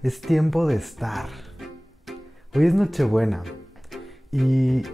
Es tiempo de estar. Hoy es Nochebuena y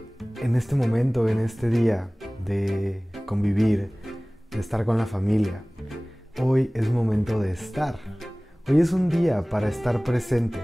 en este momento, en este día de convivir, de estar con la familia, hoy es momento de estar. Hoy es un día para estar presente.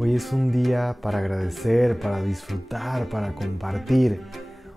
Hoy es un día para agradecer, para disfrutar, para compartir.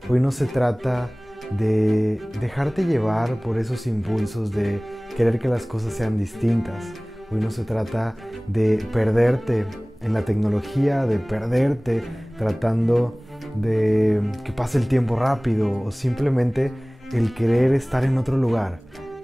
Hoy no se trata de dejarte llevar por esos impulsos de querer que las cosas sean distintas Hoy no se trata de perderte en la tecnología, de perderte tratando de que pase el tiempo rápido o simplemente el querer estar en otro lugar,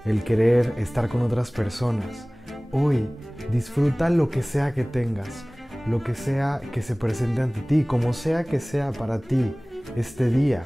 el querer estar con otras personas. Hoy disfruta lo que sea que tengas, lo que sea que se presente ante ti, como sea que sea para ti este día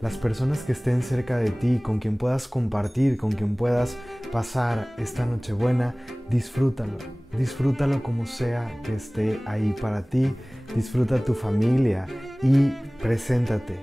las personas que estén cerca de ti, con quien puedas compartir, con quien puedas pasar esta noche buena, disfrútalo. Disfrútalo como sea que esté ahí para ti. Disfruta tu familia y preséntate.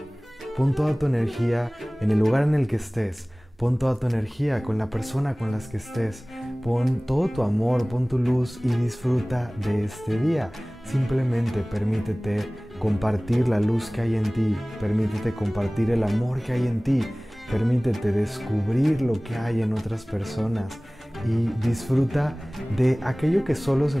Pon toda tu energía en el lugar en el que estés. Pon toda tu energía con la persona con las que estés. Pon todo tu amor, pon tu luz y disfruta de este día. Simplemente permítete compartir la luz que hay en ti, permítete compartir el amor que hay en ti, permítete descubrir lo que hay en otras personas y disfruta de aquello que solo se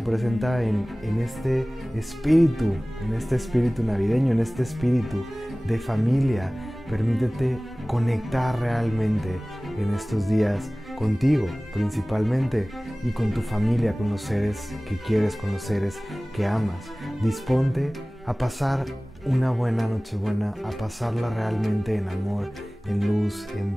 presenta en, este espíritu, en este espíritu navideño, en este espíritu de familia. Permítete conectar realmente en estos días contigo principalmente y con tu familia, con los seres que quieres, con los seres que amas. Disponte a pasar una buena noche buena, a pasarla realmente en amor, en luz, en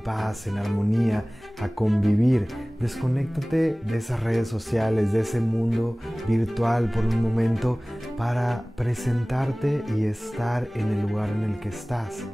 paz, en armonía, a convivir. Desconéctate de esas redes sociales, de ese mundo virtual por un momento para presentarte y estar en el lugar en el que estás.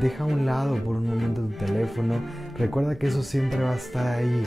Deja a un lado por un momento tu teléfono. Recuerda que eso siempre va a estar ahí.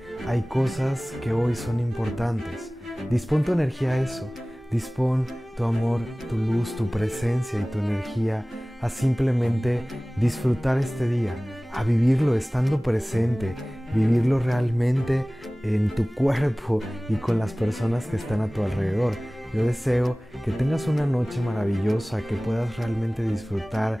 Hay cosas que hoy son importantes. Dispón tu energía a eso. Dispón tu amor, tu luz, tu presencia y tu energía a simplemente disfrutar este día, a vivirlo estando presente, vivirlo realmente en tu cuerpo y con las personas que están a tu alrededor. Yo deseo que tengas una noche maravillosa, que puedas realmente disfrutar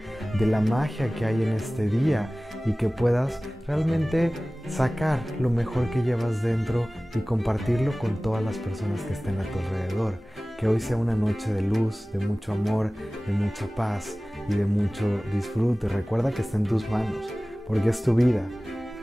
de la magia que hay en este día y que puedas realmente sacar lo mejor que llevas dentro y compartirlo con todas las personas que estén a tu alrededor. Que hoy sea una noche de luz, de mucho amor, de mucha paz y de mucho disfrute. Recuerda que está en tus manos, porque es tu vida.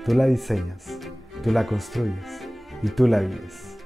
Tú la diseñas, tú la construyes y tú la vives.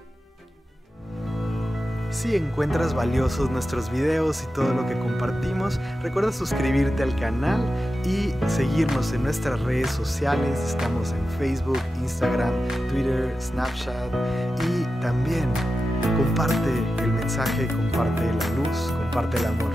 Si encuentras valiosos nuestros videos y todo lo que compartimos, recuerda suscribirte al canal y seguirnos en nuestras redes sociales. Estamos en Facebook, Instagram, Twitter, Snapchat y también comparte el mensaje, comparte la luz, comparte el amor.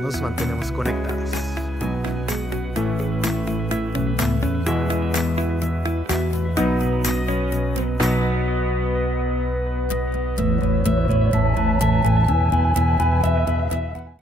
Nos mantenemos conectados.